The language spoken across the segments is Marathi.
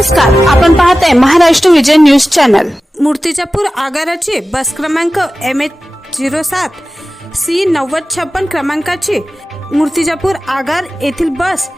नमस्कार आपण पाहत आहे महाराष्ट्र विजय न्यूज चॅनल. मूर्तिजापूर आगाराची बस क्रमांक एम एच झिरो सात सी नव्वद छप्पन क्रमांकाची मूर्तिजापूर आगार येथील बस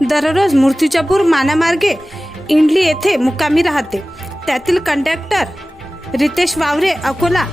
दररोज मूर्तिजापूर मानामार्गे इंडली येथे मुक्कामी राहते. त्यातील कंडक्टर रितेश वावरे अकोला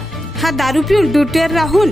हा दारू पिऊन ड्युटीवर राहून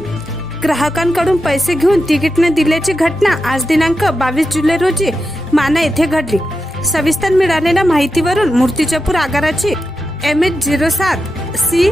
ग्राहकांकडून पैसे घेऊन तिकीट न दिल्याची घटना आज दिनांक बावीस जुलै रोजी माना येथे घडली. सविस्तर मिळालेल्या माहितीवरून मूर्तिजापूर आगाराची एम एच झिरो सात सी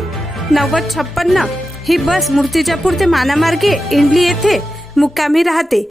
नव्वद छप्पन्न ही बस मूर्तिजापूर ते मानामार्गे इंडली येथे मुक्कामी राहते.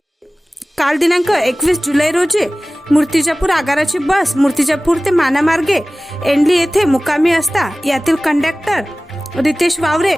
काल दिनांक एकवीस जुलै रोजी मूर्तिजापूर आगाराची बस मूर्तिजापूर ते मानामार्गे एंडली येथे मुक्कामी असता. यातील कंडक्टर रितेश वावरे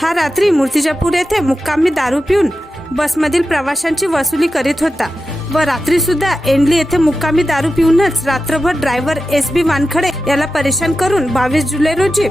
हा रात्री मूर्तिजापूर येथे मुक्कामी दारू पिऊन बसमधील प्रवाशांची वसुली करीत होता. व रात्री सुद्धा एंडली येथे मुक्कामी दारू पिऊनच रात्रभर ड्रायव्हर एस बी वानखडे याला परेशान करून बावीस जुलै रोजी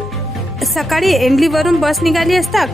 सकाळी एंडलीवरून बस निघाली असता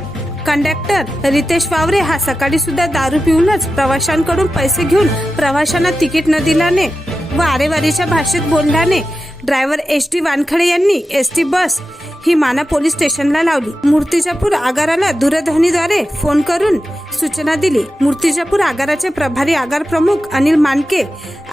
कंडक्टर रितेश वावरे हा सकाळी सुद्धा दारू पिऊनच प्रवाशांकडून पैसे घेऊन प्रवाशांना तिकीट न दिल्याने व आरेवारीच्या भाषेत बोलल्याने ड्रायव्हर एस टी वानखडे यांनी एस टी बस ही माना पोलीस स्टेशनला लावली. मूर्तिजापूर आगाराला दूरध्वनीद्वारे फोन करून सूचना दिली. मूर्तिजापूर आगाराचे प्रभारी आगार प्रमुख अनिल मानके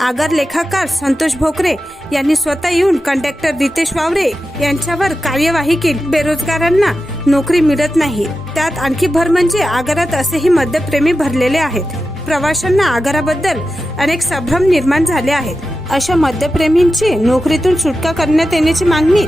आगार लेखाकार संतोष भोकरे यांनी स्वतः येऊन कंडक्टर रितेश वावरे यांच्यावर कार्यवाही केली. बेरोजगारांना नोकरी मिळत नाही. त्यात आणखी भर म्हणजे आगारात असेही मद्यप्रेमी भरलेले आहेत. प्रवाशांना आगाराबद्दल अनेक संभ्रम निर्माण झाले आहेत. अशा मद्यप्रेमींची नोकरीतून सुटका करण्यात येण्याची मागणी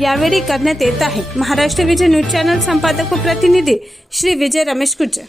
यावेळी करण्यात येत आहे. महाराष्ट्र विजय न्यूज चॅनल संपादक व प्रतिनिधी श्री विजय रमेश कुचे